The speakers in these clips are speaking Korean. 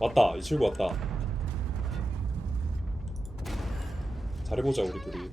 왔다 이 친구 왔다. 잘해보자 우리 둘이.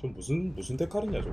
저 무슨 무슨 데칼이냐 저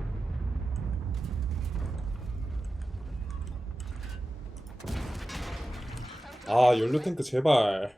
아 연료 탱크 제발.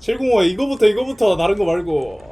705에 이거부터 이거부터 다른 거 말고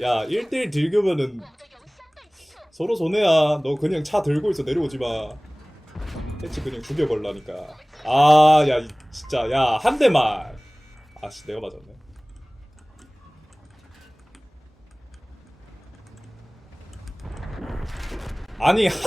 야 1대1 딜교면은 서로 손해야. 너 그냥 차 들고 있어. 내려오지 마. 해치 그냥 죽여버리라니까. 아 야 진짜. 야 한 대만 아씨 내가 맞았네. 아니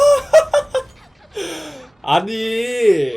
아니.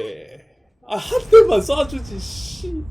아, 한 대만 쏴주지 씨.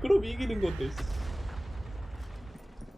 그럼 이기는 건데 씨.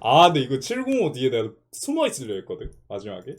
아 근데 이거 705 뒤에 내가 숨어 있으려 했거든 마지막에.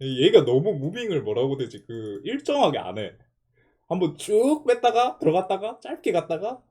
얘가 너무 무빙을 뭐라고 되지? 그 일정하게 안해. 한번 쭉 뺐다가 들어갔다가 짧게 갔다가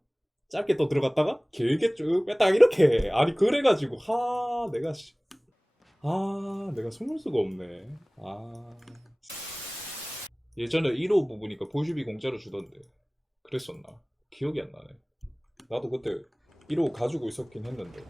짧게 또 들어갔다가 길게 쭉 뺐다가 이렇게 해. 아니 그래가지고 하 내가 씨. 아 내가 숨을 수가 없네. 아. 예전에 1호 부부니까 보슈비 공짜로 주던데. 그랬었나? 기억이 안 나네. 나도 그때 1호 가지고 있었긴 했는데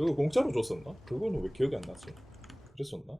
그거 공짜로 줬었나? 그거는 왜 기억이 안 나지? 그랬었나?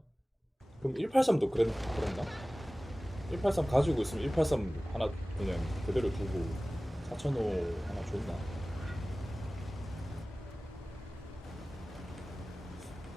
그럼 183도 그랬, 그랬나? 183 가지고 있으면 183 하나 그냥 그대로 두고 4005 하나 줬나?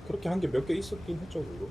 그렇게 한 게 몇 개 있었긴 했죠 그거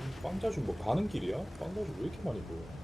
음, 빵자주 뭐 가는 길이야? 빵자주 왜 이렇게 많이 보여?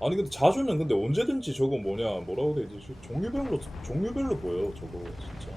아니 근데 자주는 근데 언제든지 저거 뭐냐 뭐라고 해야 되지? 종류별로 종류별로 보여 저거 진짜.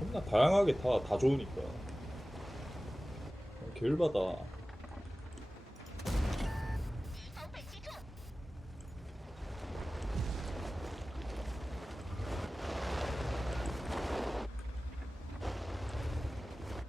겁나 다양하게 다 다 좋으니까. 개울바다.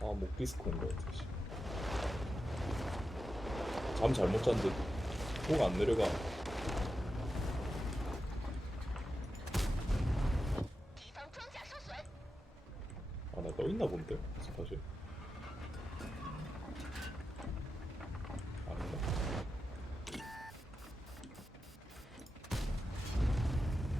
아목 디스코인 거 같아 잠 잘못 잤는데 목 안 내려가 아, 나 떠 있나 본데? 사실. 아닌가?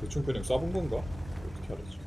대충 그냥 쏴본 건가? 어떻게 알았지?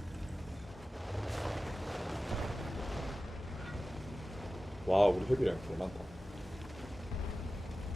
와, 우리 헤비랑 개 많다.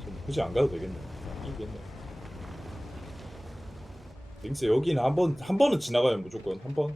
좀 굳이 안 가도 되겠네. 이기겠네. 링스 여기는 한 번, 한 번은 지나가요, 무조건. 한 번.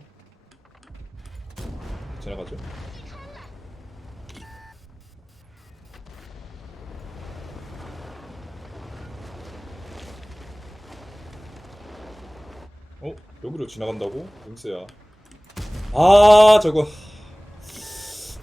지나가죠. 어? 여기로 지나간다고? 링스야. 아, 저거.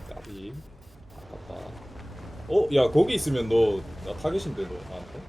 까비. 아깝다. 어? 야, 거기 있으면 너, 나 타겟인데, 너, 나한테?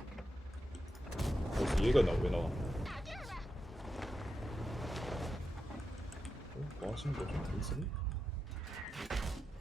거기서 얘가 나, 왜 나와? 어? 뭐 하시는 거죠? 링스님?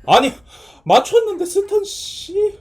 아니 맞췄는데 스턴 씨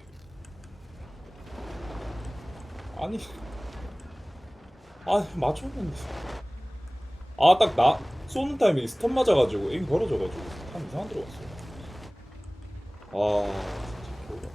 아니 아 맞췄는데 아 딱 나 쏘는 타이밍 스턴 맞아가지고 에임 벌어져가지고 한 이상한 들어갔어. 아 진짜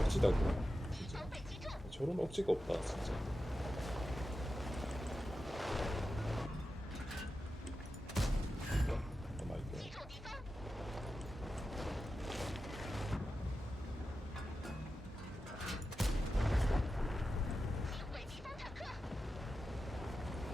억지다 그냥 진짜. 저런 억지가 없다 진짜 오 마이 갓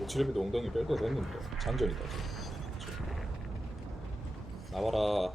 오치레비도 엉덩이 뺄거 됐는데 장전이다. 나와라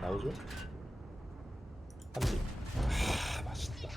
나오죠? 한입 아 맛있다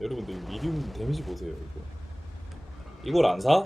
여러분들 이 미디움 데미지 보세요 이거 이걸 안 사?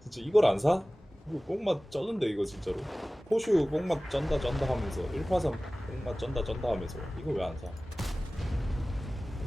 진짜 이걸 안 사? 이거 뽕맛 쩌는데 이거 진짜로 포슈 뽕맛 쩐다 쩐다 하면서 183 뽕맛 쩐다 쩐다 하면서 이거 왜 안 사?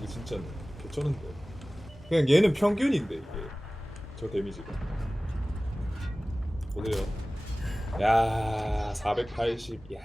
이게 진짜 개쩌는데. 그냥 얘는 평균인데 이게. 저 데미지가. 보세요. 야 480, 야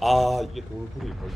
아, 이게 돌풀이 걸리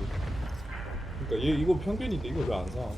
그니까 얘 이거 평균인데 이거 왜 안 사?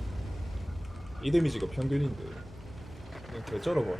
이 데미지가 평균인데. 그냥 개쩔어버려.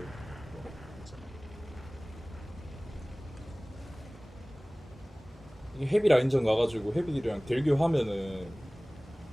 헤비 라인전 가가지고 헤비들이랑 딜교하면은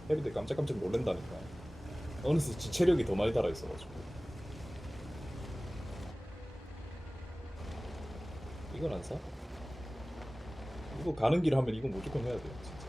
헤비들 깜짝깜짝 놀란다니까. 어느새 지 체력이 더 많이 달아있어가지고. 이건 안 사? 이거 가는 길 하면 이거 무조건 해야 돼요 진짜.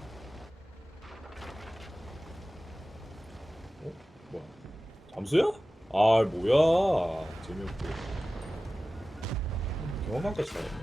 어? 뭐야? 잠수야? 아 뭐야? 재미없고 경험한까지 나왔네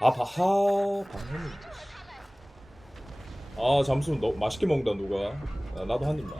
아 바 하 방금 아 잠수 너 맛있게 먹는다 누가 아, 나도 한 입만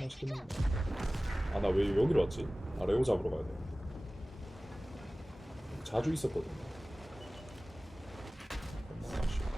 맛있게 먹나 아나 왜 여기로 왔지? 아 레오 잡으러 가야 돼 자주 있었거든 얼마나 아쉬워.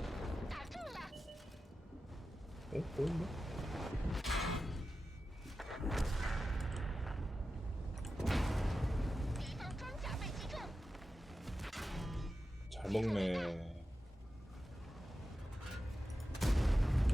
어? 보였네? 잘 먹네.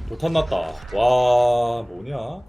도탄 났다. 와, 뭐냐?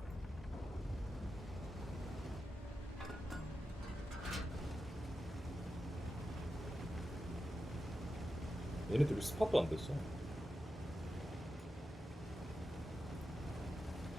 얘네들이 스팟도 안 됐어.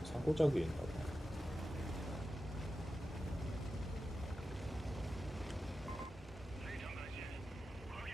산골짜기에 있나 봐.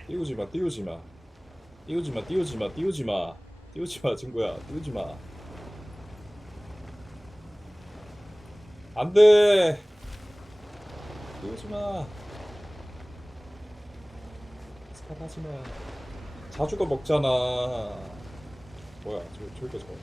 띄우지 마, 띄우지 마. 띄우지 마, 띄우지 마, 띄우지 마. 띄우지 마, 친구야. 띄우지 마. 안 돼! 띄우지 마. 스탑하지 마. 자주가 먹잖아. 뭐야, 저, 저거.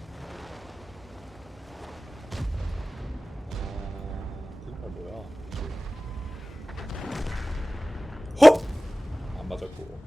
아, 뒷발 뭐야. 헉! 안 맞았고.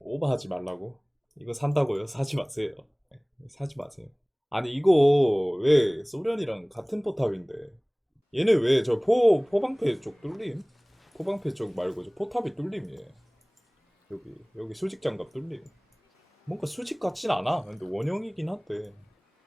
오버하지 말라고. 이거 산다고요? 사지 마세요. 네, 사지 마세요. 아니 이거 왜 소련이랑 같은 포탑인데 얘네 왜 저 포 포방패 쪽 뚫림? 포방패 쪽 말고 저 포탑이 뚫림 얘. 여기 여기 수직 장갑 뚫림. 뭔가 수직 같진 않아. 근데 원형이긴 한데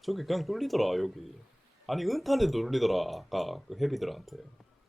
저기 그냥 뚫리더라 여기. 아니 은탄에 뚫리더라 아까 그 헤비들한테.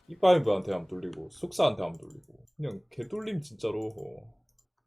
이파이브한테 하면 뚫리고 숙사한테 하면 뚫리고. 그냥 개 뚫림 진짜로.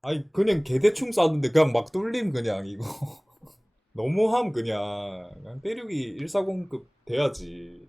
아니 그냥 개 대충 쐈는데 그냥 막 뚫림 그냥 이거. 너무함 그냥. 그냥 때리기 140급 돼야지.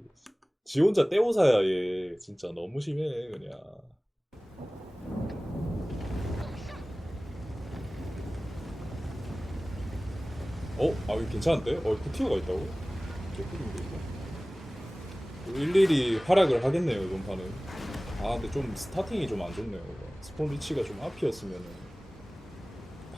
지 혼자 떼오사야 얘. 진짜 너무 심해 그냥. 어? 아 이거 괜찮은데? 어 푸티어가 있다고? 개꿀인데 이거 일일이 활약을 하겠네요 이번 판은. 아 근데 좀 스타팅이 좀 안 좋네요. 스폰 위치가 좀 앞이었으면은.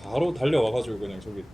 바로 달려와가지고 그냥 저기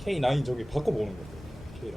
일단 K9 저기 바꿔보는 건데 K9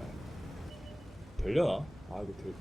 되려나? 아 이거 될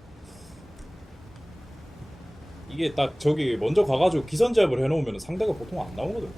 이게 딱 저기 먼저 가가지고 기선제압을 해놓으면 상대가 보통 안 나오거든요.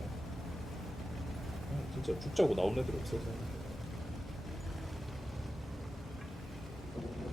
그냥 진짜 죽자고 나온 애들이 없어서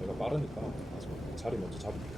내가 빠르니까 아직 자리 먼저 잡을게요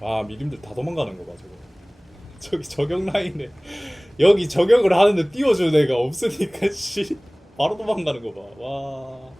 아 미림들 다 도망가는 거봐 저거. 저기 저격 라인에 여기 저격을 하는데 띄워주는 애가 없으니까 씨. 바로 도망가는 거봐와.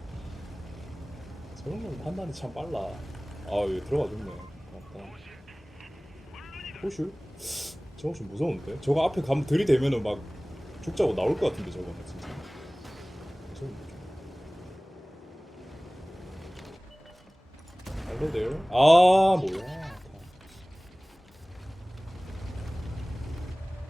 저런 건 판단이 참 빨라. 아얘 들어가 줬네. 맞다. 호슈? 저거 좀 무서운데? 저거 앞에 가면 들이대면은 막 죽자고 나올 것 같은데 저거는 진짜 저거 Hello there 아 뭐야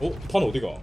어? 탄 어디가?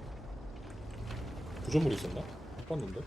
구조물 있었나? 못 봤는데?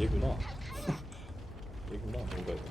얘구나 얘구나 뭔가 이거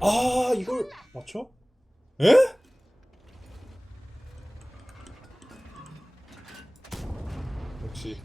아 이걸 맞춰? 에? 역시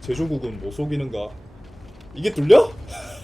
제조국은 못 속이는가 이게 뚫려?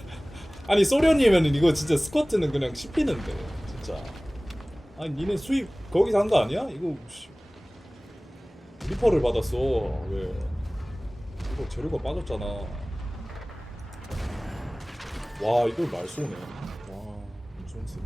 아니 소련이면 이거 진짜 스쿼트는 그냥 씹히는데 진짜 아니 니네 수입 거기서 한 거 아니야? 이거 씨, 리퍼를 받았어 왜 이거 재료가 빠졌잖아 와 이걸 말 쏘네 새끼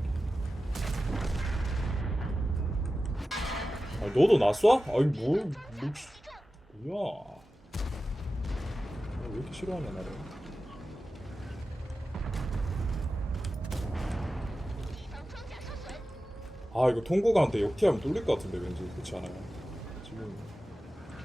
아니 너도 나 쏴? 아니 뭐, 뭐 뭐야? 아, 왜 이렇게 싫어하냐 나를? 아 이거 통고가한테 역티하면 뚫릴 것 같은데 왠지. 그렇지 않아요? 지금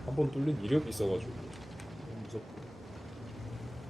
한 번 뚫린 이력이 있어가지고 너무 무섭고.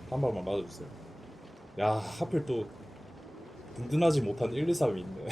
한 발만 맞아주세요. 야 하필 또 든든하지 못한 1, 2, 3이 있네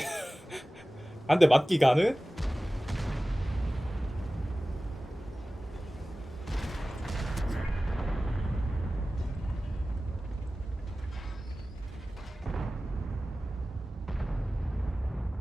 한대 맞기 가능?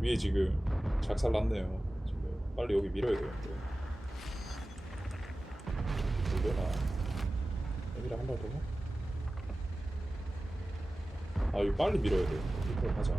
위에 지금 작살 났네요. 지금 빨리 여기 밀어야 되는데. 밀려나. 여기랑 한발 더? 아 이거 빨리 밀어야 돼. 이걸 하자.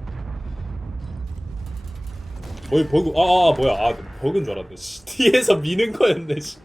뭐이 버그? 아, 아 뭐야? 아 버그인 줄 알았네. 씨, 뒤에서 미는 거였네. 씨.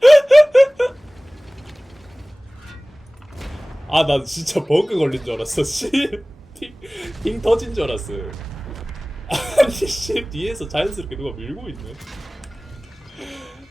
아, 나 진짜 버그 걸린 줄 알았어. 씨, 팅, 팅 터진 줄 알았어. 아니 씨 뒤에서 자연스럽게 누가 밀고 있네.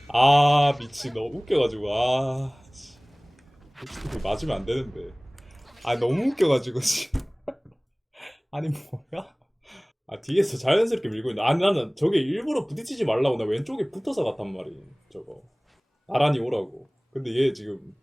아 미친 너무 웃겨가지고 아 씨. 맞으면 안 되는데. 아 너무 웃겨가지고 씨. 아니 뭐야? 아 뒤에서 자연스럽게 밀고 있네. 아니 나는 저게 일부러 부딪히지 말라고 나 왼쪽에 붙어서 갔단 말이 저거. 나란히 오라고. 근데 얘 지금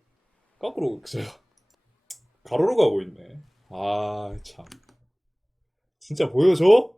거꾸로 저 가로로 가고 있네. 아 참. 진짜 보여줘?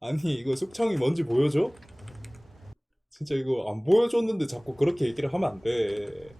아니 이거 숙청이 뭔지 보여줘? 진짜 이거 안 보여줬는데 자꾸 그렇게 얘기를 하면 안 돼.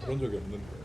그런 적이 없는데.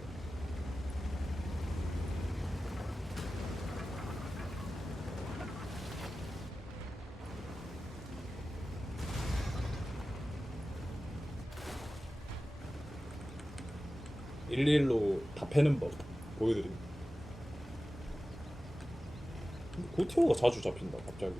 일일로 다 패는 법 보여드립니다. 근데 고티오가 자주 잡힌다 갑자기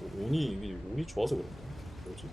뭐 운이 이게 운이 좋아서 그런가 뭐지?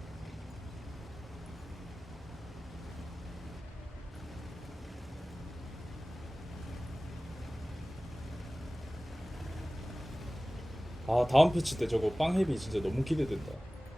아 다음 패치 때 저거 빵 헤비 진짜 너무 기대된다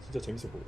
진짜 재밌어 보이다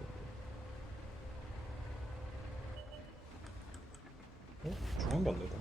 어? 중앙 갔네 다.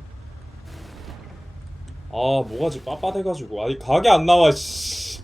아 뭐가지 빳빳해가지고. 아니 가게 안 나와 씨.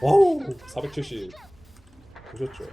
와우 470 보셨죠?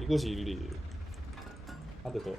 이것이 1, 2한 대더.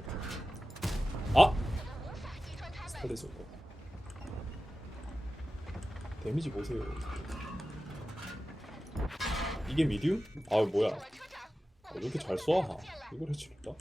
아! 스탈리스 오고 데미지 보세요. 이게 미디움? 아 뭐야? 아, 왜 이렇게 잘 쏴? 이걸 해치겠다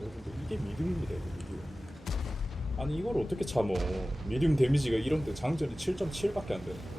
여러분들 이게 미디움입니다 이게 미디움 아니 이걸 어떻게 참어? 미디움 데미지가 이런 데 장전이 7.7밖에 안 되는 거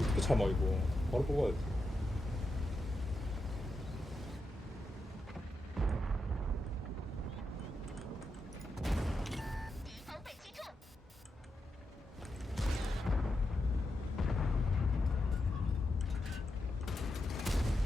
어떻게 참아 이거? 바로 뽑아야 돼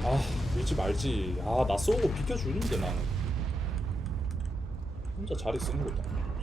아 밀지 말지. 아 나 쏘고 비켜주는데 나는 혼자 자리 쓰는 것도 아니고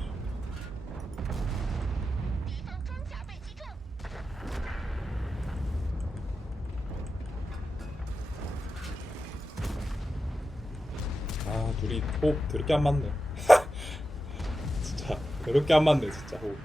아 둘이 호흡 더럽게 안 맞네. 진짜 더럽게 안 맞네 진짜 호흡.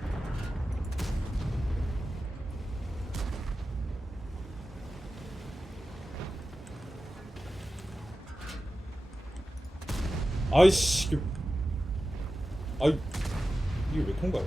아이씨 아이 이게 왜 통과해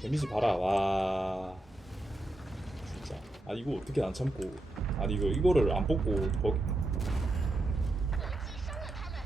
데미지 봐라. 와. 진짜. 아 이거 어떻게 안 참고. 아니 이거 이거를 안 뽑고 버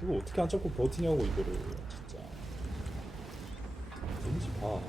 이거 어떻게 안 참고 버티냐고 이거를. 진짜. 데미지 봐.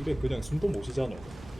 200 그냥 숨도 못 쉬잖아.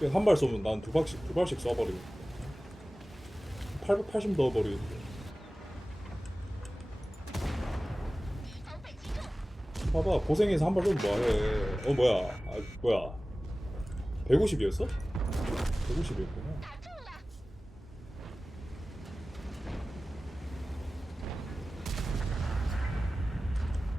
200한발 쏘면 난 두 발씩 두 발씩 쏴버리고 880 넣어버리는데 봐봐. 고생해서 한발 쏘면 뭐해. 어 뭐야? 아 뭐야? 150이었어? 150이었구나.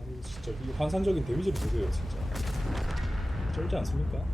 아니 진짜 이 환상적인 데미지를 보세요 진짜. 쩔지 않습니까?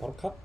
바로 컷?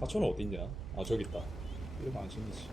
4천원 어딨냐? 아 저기 있다 이러면 안심이지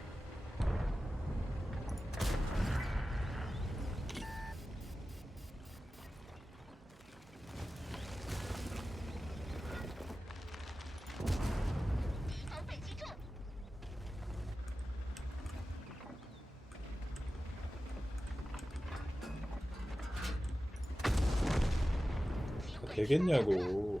되겠냐고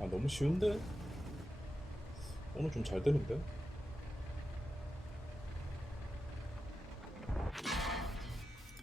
아 너무 쉬운데? 오늘 좀 잘 되는데?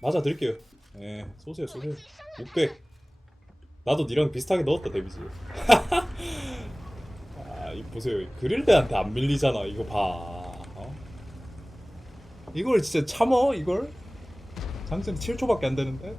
맞아 드릴게요 예 쏘세요 쏘세요. 600 나도 니랑 비슷하게 넣었다 데미지. 아 이 보세요. 그릴드한테 안 밀리잖아 이거 봐. 어? 이걸 진짜 참어 이걸? 장전이 7초밖에 안 되는데?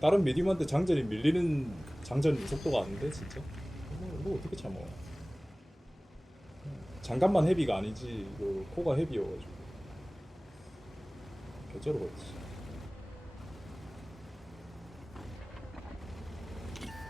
다른 미디움한테 장전이 밀리는 장전 속도가 아닌데 진짜? 이거, 이거 어떻게 참어? 장갑만 헤비가 아니지 이거 코가 헤비여가지고. 개쩌로 버렸지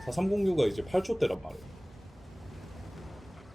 4306가 이제 8초 대란 말이야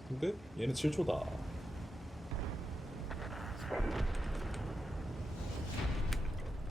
근데 얘는 7초다.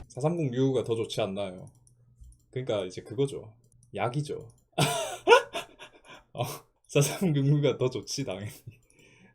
(4306가) 더 좋지 않나요? 그러니까 이제 그거죠. 약이죠. 어, 4306가 더 좋지 당연히.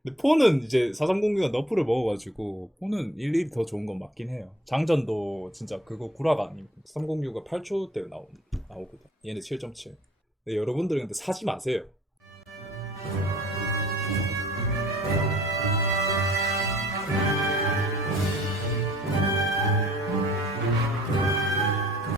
근데 폰은 이제 4306가 너프를 먹어가지고 폰은 일일이 더 좋은 건 맞긴 해요. 장전도 진짜 그거 구라가 아니고. 306가 8초대 나오, 나오거든. 얘는 7.7. 근데 여러분들은 근데 사지 마세요.